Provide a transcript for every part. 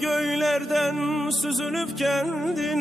göylerden süzülüp geldin.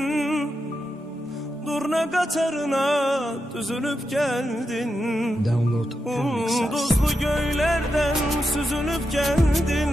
Durna katarına düzülüp geldin. Download from Mixas. Duzlu göylerden süzülüp geldin.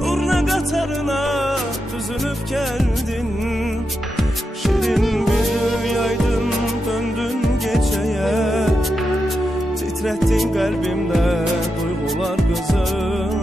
Durna katarına düzülüp geldin. Şirin bir rüyaydın döndün geceye. Titrettin kalbimde duygular kızım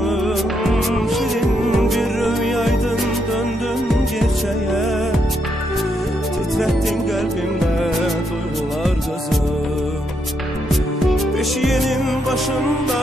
Beşiğinin başında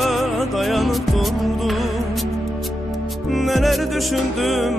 dayanıp durdum. Neler düşündüm,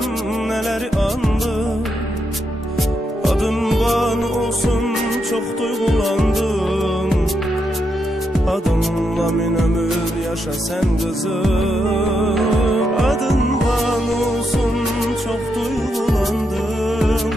neler andım. Adım ban olsun çok duygulandım. Adımla min ömür yaşa sen kızım. Adın ban olsun çok duygulandım.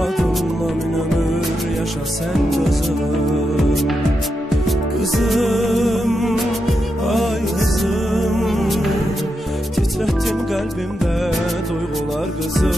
Adımla min ömür yaşa sen kızım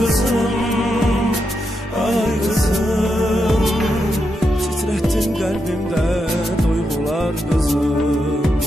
Kızım, ay kızım Titrettin kalbimde duygular kızım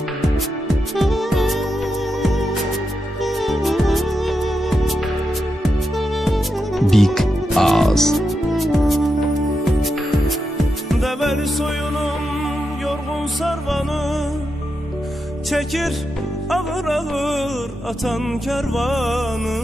Big Ağız. Develi soyunum yorgun sarvanı Çekir ağır ağır atan kervanı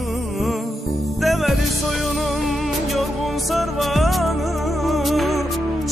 Develi soyunum yorgun sarvanı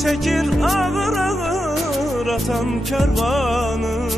Çekir ağır ağır atan kervanı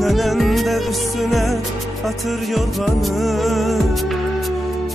Nenen de üstüne atır yorganı?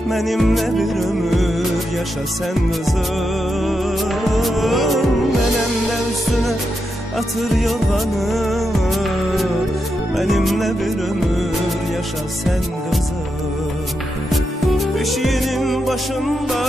Benimle bir ömür yaşa sen kızım? Benimle üstüne atır yorganı Benimle bir ömür yaşa sen kızım. Beşiğinin başında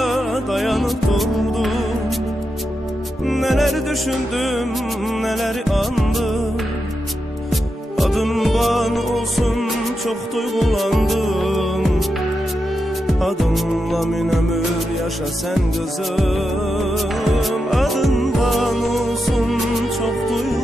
dayanıp durdum. Neler düşündüm, neler andım. Adım ban olsun çok duygulandım. Adımla min ömür yaşa sen kızım. Adın ban olsun çok duygulandım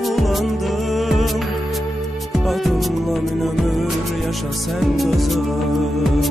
yaşa sen kızım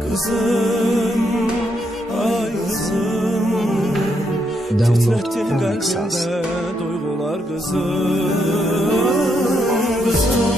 Kızım, ay kızım. Titrettin kalbimde duygular kızım. Kızım,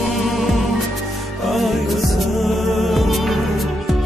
ay kızım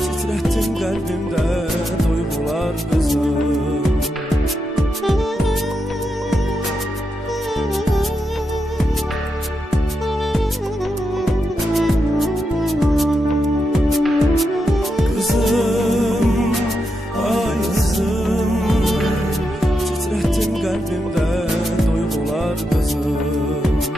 Titrettin kalbimde